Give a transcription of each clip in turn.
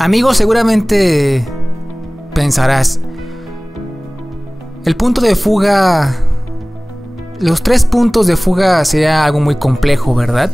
Amigo, seguramente pensarás, el punto de fuga, los tres puntos de fuga sería algo muy complejo, ¿verdad?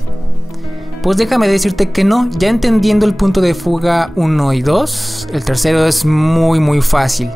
Pues déjame decirte que no, ya entendiendo el punto de fuga 1 y 2, el tercero es muy muy fácil.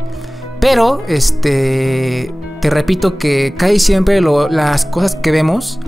Pero, este, te repito que casi siempre las cosas que vemos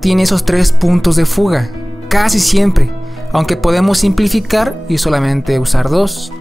tienen esos tres puntos de fuga, casi siempre, aunque podemos simplificar y solamente usar dos.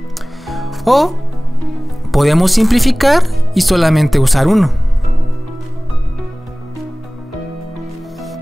O podemos simplificar y solamente usar uno.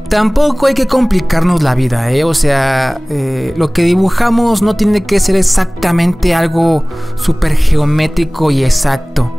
Tampoco hay que complicarnos la vida, ¿eh? O sea, eh, lo que dibujamos no tiene que ser exactamente algo súper geométrico y exacto.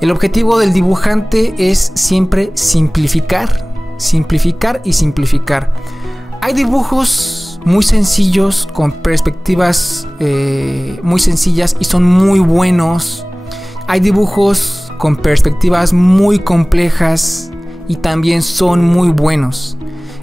El objetivo del dibujante es siempre simplificar, simplificar y simplificar. Hay dibujos muy sencillos, con perspectivas eh, muy sencillas y son muy buenos. Hay dibujos con perspectivas muy complejas y también son muy buenos.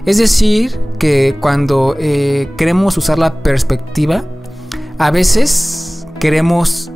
Es decir, que cuando eh, queremos usar la perspectiva, a veces queremos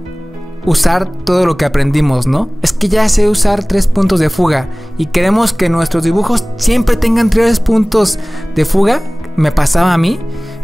usar todo lo que aprendimos, ¿no? Es que ya sé usar tres puntos de fuga y queremos que nuestros dibujos siempre tengan tres puntos de fuga. Me pasaba a mí.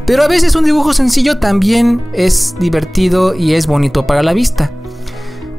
Pero a veces un dibujo sencillo también es divertido y es bonito para la vista.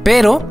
Pero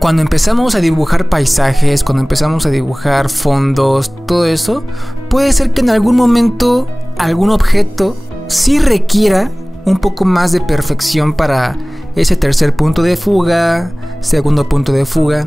cuando empezamos a dibujar paisajes, cuando empezamos a dibujar fondos, todo eso, puede ser que en algún momento algún objeto sí requiera un poco más de perfección para ese tercer punto de fuga, segundo punto de fuga.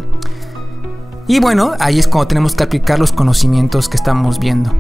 Y bueno, ahí es cuando tenemos que aplicar los conocimientos que estamos viendo.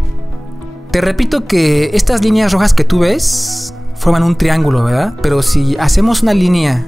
Te repito que estas líneas rojas que tú ves forman un triángulo, ¿verdad? Pero si hacemos una línea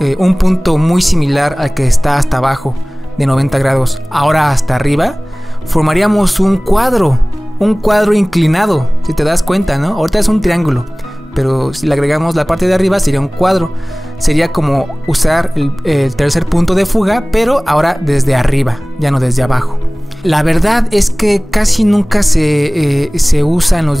eh, un punto muy similar al que está hasta abajo de 90 grados, ahora hasta arriba, formaríamos un cuadro, un cuadro inclinado, si te das cuenta, ¿no? Ahorita es un triángulo, pero si le agregamos la parte de arriba sería un cuadro. Sería como usar el, tercer punto de fuga, pero ahora desde arriba, ya no desde abajo. La verdad es que casi nunca se, eh, se usa en los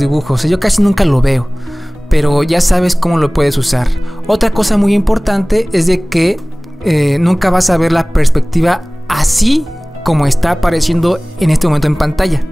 dibujos, yo casi nunca lo veo pero ya sabes cómo lo puedes usar. Otra cosa muy importante es de que eh, nunca vas a ver la perspectiva así como está apareciendo en este momento en pantalla.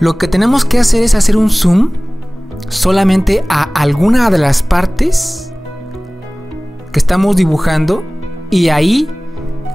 Lo que tenemos que hacer es hacer un zoom solamente a alguna de las partes que estamos dibujando y ahí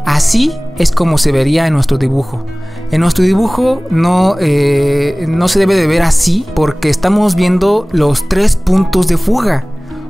así es como se vería en nuestro dibujo. En nuestro dibujo no, eh, no se debe de ver así porque estamos viendo los tres puntos de fuga.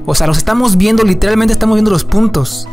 O sea, los estamos viendo, literalmente estamos viendo los puntos.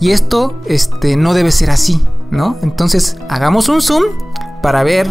Y esto este, no debe ser así, ¿no? Entonces hagamos un zoom para ver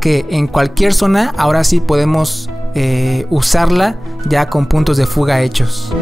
que en cualquier zona ahora sí podemos eh, usarla ya con puntos de fuga hechos.